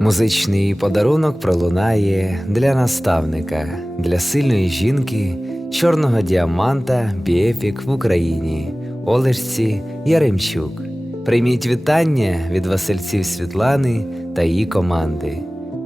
Музичний подарунок пролунає для наставника, для сильної жінки, чорного діаманта Біефік в Україні, Олешці Яремчук. Прийміть вітання від Васильців Світлани та її команди.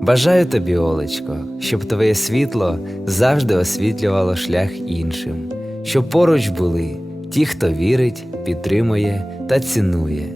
Бажаю тобі, Олечко, щоб твоє світло завжди освітлювало шлях іншим, щоб поруч були ті, хто вірить, підтримує та цінує.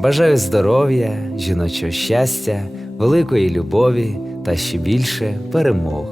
Бажаю здоров'я, жіночого щастя, великої любові та ще більше перемог.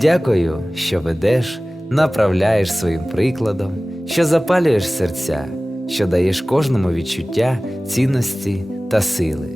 Дякую, що ведеш, направляєш своїм прикладом, що запалюєш серця, що даєш кожному відчуття цінності та сили.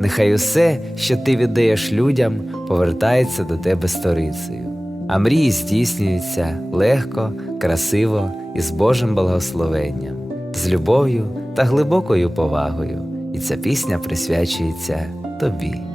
Нехай усе, що ти віддаєш людям, повертається до тебе сторицею, а мрії здійснюються легко, красиво і з Божим благословенням, з любов'ю та глибокою повагою. І ця пісня присвячується тобі.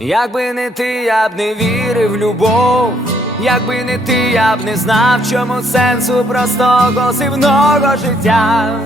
Якби не ти, я б не вірив в любов. Якби не ти, я б не знав, чому сенсу простого земного життя.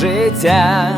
Життя.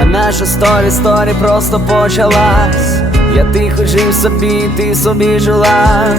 А наша сторі сторі просто почалась. Я тихо жив собі, ти собі жила.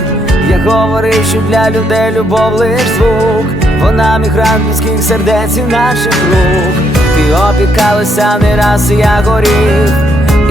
Я говорив, що для людей любов лиш звук. Вона мігрант людських сердець і наших рук. Ти опікалася не раз, і я горів.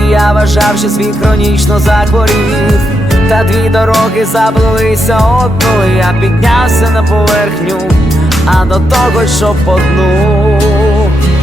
І я вважав, що світ хронічно захворів. Та дві дороги заплилися одною. Я піднявся на поверхню, а до того, що по дну.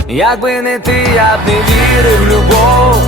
Якби не ти, я б не вірив в любов.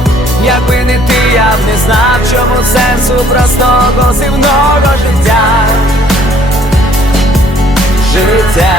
Якби не ти, я б не знав, чому сенсу простого земного життя. Життя,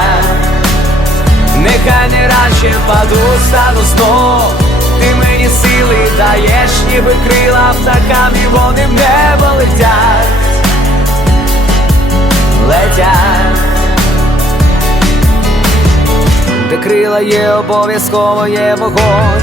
нехай не радше впаду, стану знов. Ти мені сили даєш, ніби крила птахам, і вони в небо летять. Летять. Де крила є, обов'язково є вогонь.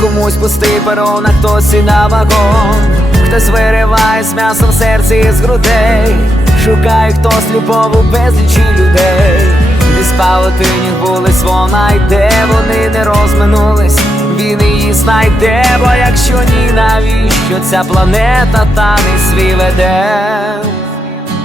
Комусь пустий перон, хтось і на вагон. Хтось вириває з м'ясом серце із грудей. Шукає хтось любов у безлічі людей. Десь павутині вулиць вона йде, вони не розминулись, він її знайде, бо якщо ні, навіщо ця планета та не свій веде?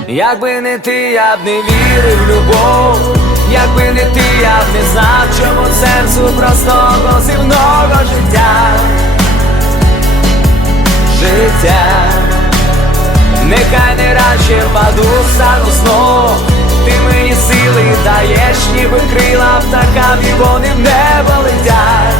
Якби не ти, я б не вірив в любов. Якби не ти, я б не знав, чому сенсу простого земного життя. Життя, нехай не радше впаду, стану знов. Ніби крила птахам, і вони в небо летять.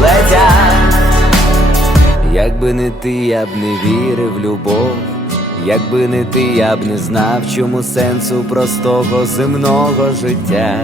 Летять. Якби не ти, я б не вірив в любов. Якби не ти, я б не знав, чому сенсу простого земного життя.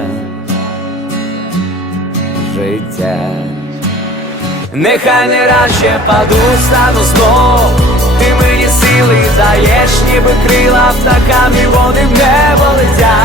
Життя. Нехай не радше паду, стану знов. Ти мені сили даєш, ніби крила птахам, і вони в небо летять.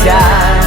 Летять.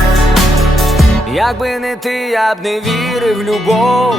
Якби не ти, я б не вірив в любов.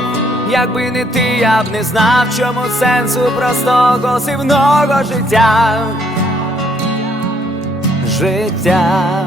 Якби не ти, я б не знав, чому сенсу простого сивного життя. Життя.